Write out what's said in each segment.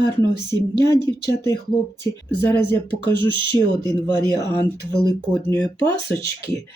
гарного всім дня, дівчата і хлопці. Зараз я покажу ще один варіант великодньої пасочки.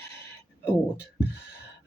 От.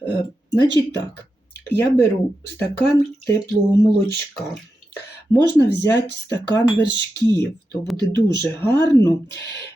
Е, значить так, я беру стакан теплого молочка. Можна взяти стакан вершків, то буде дуже гарно.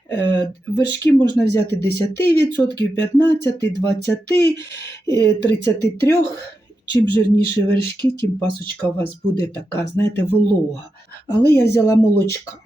Е, Вершки можна взяти 10%, 15%, 20%, е, 33%. Чим жирніші вершки, тим пасочка у вас буде така, знаєте, волога. Але я взяла молочка.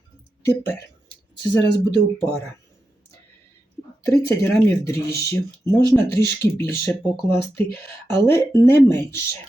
Тепер це зараз буде опара. 30 грамів дріжджів, можна трішки більше покласти, але не менше.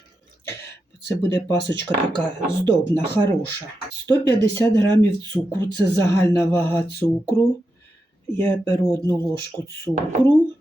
Це буде пасочка така здобна, хороша. 150 грамів цукру це загальна вага цукру. Я беру одну ложку цукру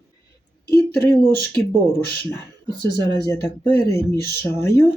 і 3 ложки борошна. Оце зараз я так перемішаю.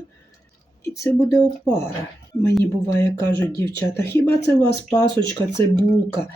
І це буде опара. Мені буває, кажуть дівчата, хіба це у вас пасочка, це булка?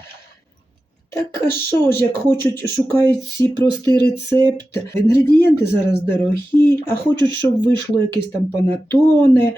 Так а що ж, як хочуть, шукають ці простий рецепт. Інгредієнти зараз дорогі, а хочуть, щоб вийшло якесь там панатоне,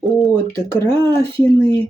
от, крафіни.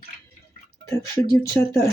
Так що, дівчата,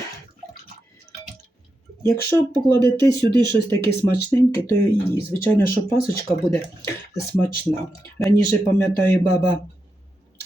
якщо покладете сюди щось таке смачненьке, то і, звичайно, що пасочка буде смачна. Раніше, пам'ятаю, баба,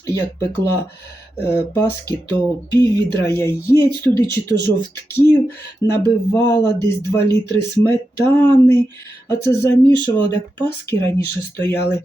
як пекла е, паски, то пів відра яєць туди, чи то жовтків, набивала десь 2 літри сметани, а це замішувала, як паски раніше стояли,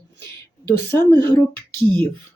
до самих гробків,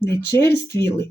не черствіли.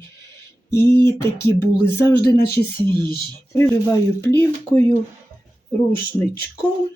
І такі були завжди, наче свіжі. Пририваю плівкою, рушничком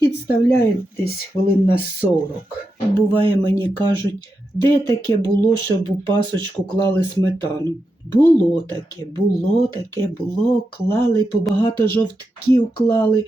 і відставляю десь хвилин на 40. Буває, мені кажуть, де таке було, щоб у пасочку клали сметану? Було таке, було таке, було, клали, побагато жовтків клали,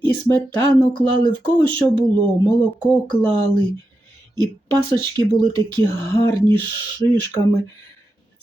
і сметану клали, в кого що було, молоко клали, і пасочки були такі гарні з шишками.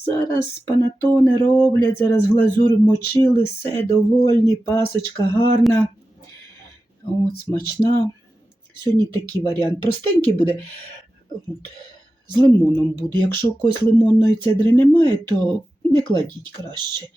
Зараз панатони роблять, зараз глазур мочили, все довольні, пасочка гарна, от, смачна. Сьогодні такий варіант. Простенький буде. От, з лимоном буде. Якщо у когось лимонної цедри немає, то не кладіть краще.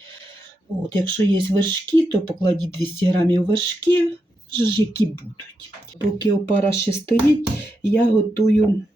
От, якщо є вершки, то покладіть 200 грамів вершків, ж які будуть. Поки опара ще стоїть, я готую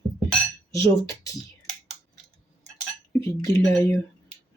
жовтки. Відділяю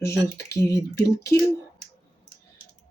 жовтки від білків.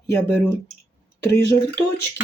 Я беру три жовточки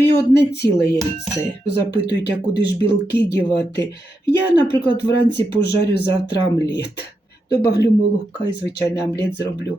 і одне ціле яйце. Запитують, а куди ж білки дівати. Я, наприклад, вранці пожарю завтра омлет. Добавлю молока і звичайний омлет зроблю.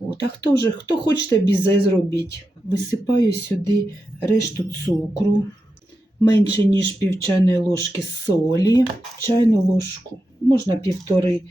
От, а хто вже, хто хочете бізе зробіть. Висипаю сюди решту цукру, менше, ніж пів чайної ложки солі, чайну ложку, можна півтори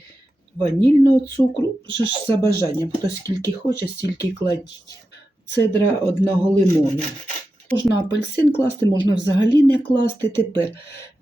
ванільного цукру, вже ж за бажанням. Хто скільки хоче, стільки кладіть. Цедра одного лимону. Можна апельсин класти, можна взагалі не класти. Тепер,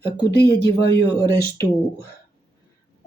е, куди я діваю решту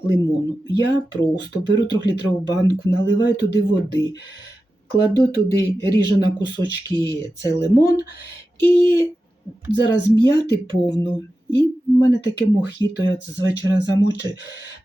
лимону? Я просто беру трьохлітрову банку, наливаю туди води, кладу туди, ріжу на кусочки цей лимон і зараз м'яти повну. І в мене таке мохіто, я це з вечора замочу,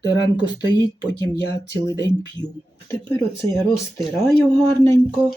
до ранку стоїть, потім я цілий день п'ю. Тепер оце я розтираю гарненько.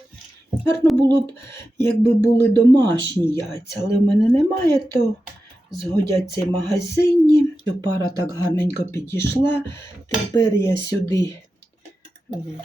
Гарно було б, якби були домашні яйця, але в мене немає, то згодяться і магазинні. Пара так гарненько підійшла. Тепер я сюди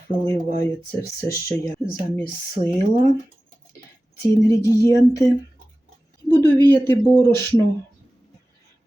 виливаю це все, що я замісила, ці інгредієнти. Буду віяти борошно.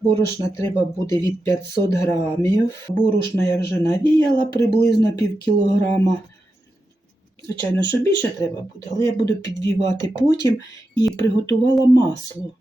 Борошна треба буде від 500 грамів. Борошна я вже навіяла приблизно пів кілограма. Звичайно, що більше треба буде, але я буду підвівати потім і приготувала масло.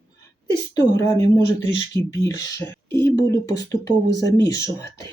Десь 100 грамів, може трішки більше. І буду поступово замішувати.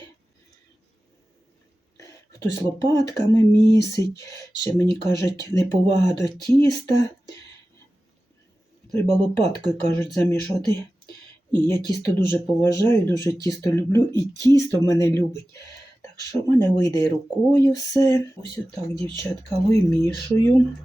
Хтось лопатками місить, ще мені кажуть, неповага до тіста. Треба лопаткою, кажуть, замішувати. Ні, я тісто дуже поважаю, дуже тісто люблю, і тісто мене любить. Так що в мене вийде рукою все. Ось отак, дівчатка, вимішую.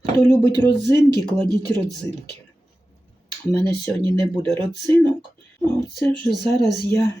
Хто любить родзинки, кладіть родзинки. У мене сьогодні не буде родзинок. А Оце вже зараз я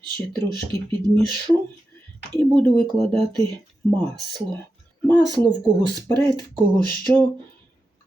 ще трошки підмішу. і буду викладати масло. Масло в кого спред, в кого що.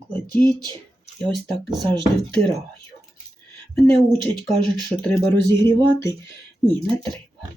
Кладіть. Я ось так завжди втираю. Мене учать, кажуть, що треба розігрівати. Ні, не треба.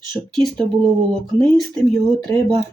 Щоб тісто було волокнистим, його треба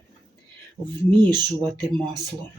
вмішувати масло.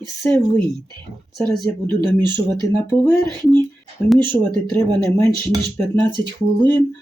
І все вийде. Зараз я буду домішувати на поверхні. Вимішувати треба не менше, ніж 15 хвилин.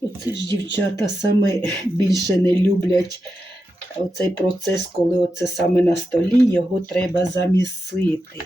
Оце ж дівчата саме більше не люблять оцей процес, коли оце саме на столі, його треба замісити.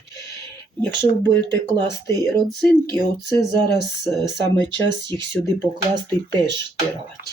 Якщо ви будете класти родзинки, оце зараз е, саме час їх сюди покласти і теж втирати.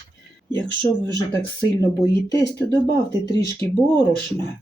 Якщо ви вже так сильно боїтесь, то додавте трішки борошна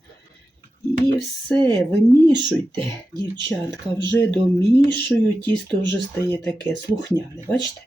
і все, вимішуйте. Дівчатка, вже домішую, тісто вже стає таке слухняне, бачите?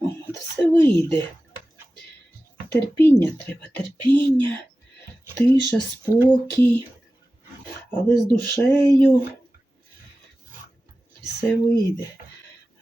От, все вийде. Терпіння треба, терпіння, тиша, спокій, але з душею все вийде.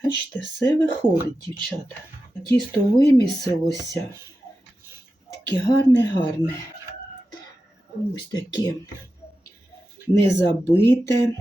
Бачите, все виходить, дівчата. Тісто вимісилося. Таке гарне, гарне. Ось таке не забите.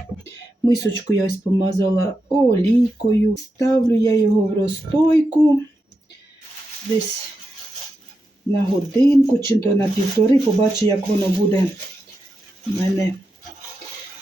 Мисочку я ось помазала олійкою. Ставлю я його в розстойку десь на годинку чи то на півтори. Побачу, як воно буде мене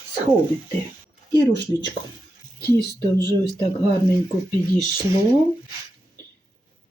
сходити. І рушничком. Тісто вже ось так гарненько підійшло.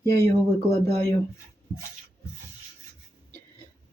Я його викладаю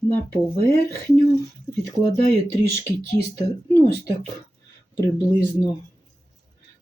на поверхню, відкладаю трішки тіста, ну ось так приблизно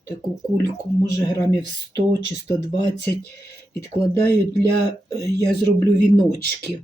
таку кульку, може грамів 100 чи 120. Відкладаю для, е, я зроблю віночки,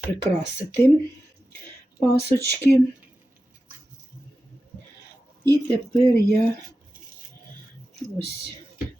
прикрасити пасочки. І тепер я ось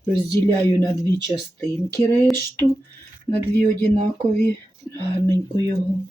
розділяю на дві частинки решту, на дві однакові. Гарненько його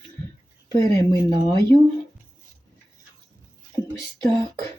переминаю. Ось так.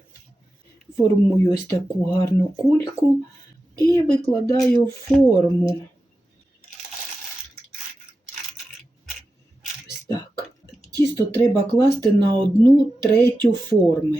Формую ось таку гарну кульку і викладаю форму. Ось так. Тісто треба класти на одну третю форми.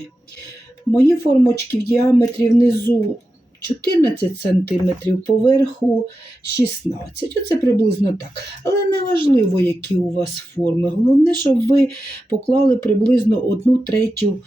Мої формочки в діаметрі внизу 14 см, поверху 16 Оце приблизно так. Але не важливо, які у вас форми. Головне, щоб ви поклали приблизно одну третю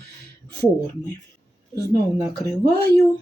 форми. Знов накриваю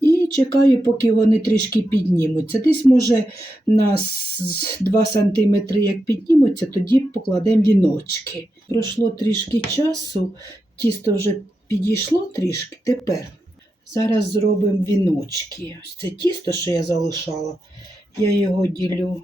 і чекаю, поки вони трішки піднімуться. Десь, може, на 2 см, як піднімуться, тоді покладемо віночки. Пройшло трішки часу, тісто вже підійшло трішки. Тепер зараз зробимо віночки. Ось це тісто, що я залишала, я його ділю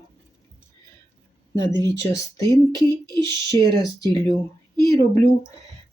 на дві частинки і ще раз ділю. І роблю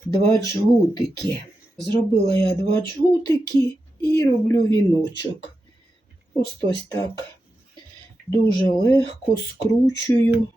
два джгутики. Зробила я два джгутики і роблю віночок. Ось ось так. Дуже легко скручую.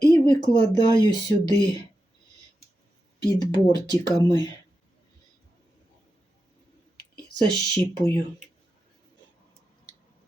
І викладаю сюди під бортиками і защіпую.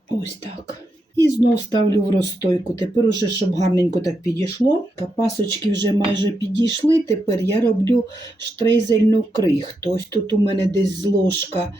Ось так. І знов ставлю в розстойку. Тепер уже, щоб гарненько так підійшло. Капасочки вже майже підійшли. Тепер я роблю штрейзельну крихту. Ось тут у мене десь з ложка,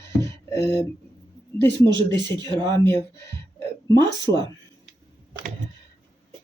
е, десь, може, 10 грамів е, масла.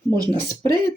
Можна спред.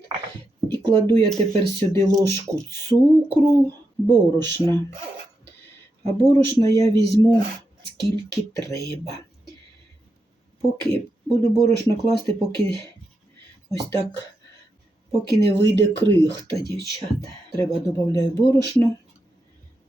І кладу я тепер сюди ложку цукру, борошна. А борошна я візьму скільки треба. Поки буду борошно класти, поки ось так, поки не вийде крихта, дівчата. Треба додаю борошно.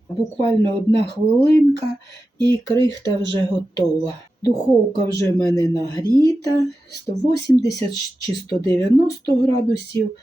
Буквально одна хвилинка і крихта вже готова. Духовка вже в мене нагріта, 180 чи 190 градусів.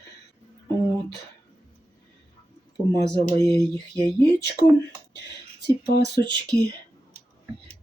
От. Помазала я їх яєчком, ці пасочки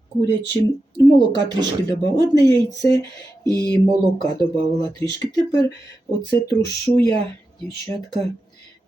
курячим. Молока трішки додала. Одне яйце і молока додала трішки. Тепер оце трушу я, дівчатка,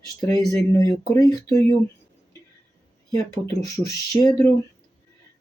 штрейзельною крихтою. Я потрушу щедро,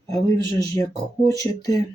а ви вже ж як хочете.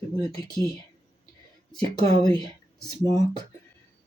Це буде такий цікавий смак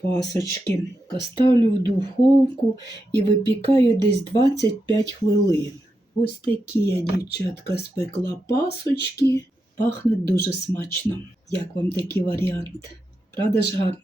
пасочки. Ставлю в духовку і випікаю десь 25 хвилин. Ось такі я, дівчатка, спекла пасочки. Пахне дуже смачно. Як вам такий варіант? Правда ж гарно?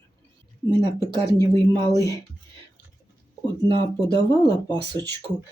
Ми на пекарні виймали, одна подавала пасочку,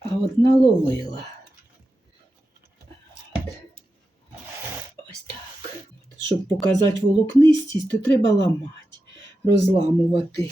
а одна ловила. Ось так. Щоб показати волокнистість, то треба ламати, розламувати.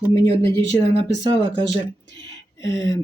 Бо мені одна дівчина написала, каже, е,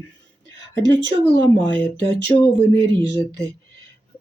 а для чого ви ламаєте, а чого ви не ріжете?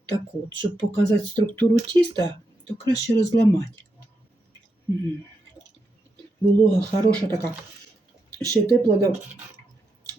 Так от, щоб показати структуру тіста, то краще розламати. Волога хороша така. Ще тепла,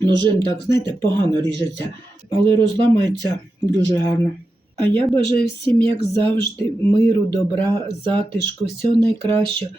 ножем так, знаєте, погано ріжеться, але розламується дуже гарно. А я бажаю всім, як завжди, миру, добра, затишку, всього найкраще.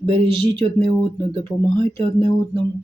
Бережіть одне одного, допомагайте одне одному.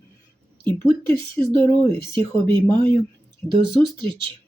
І будьте всі здорові, всіх обіймаю. До зустрічі!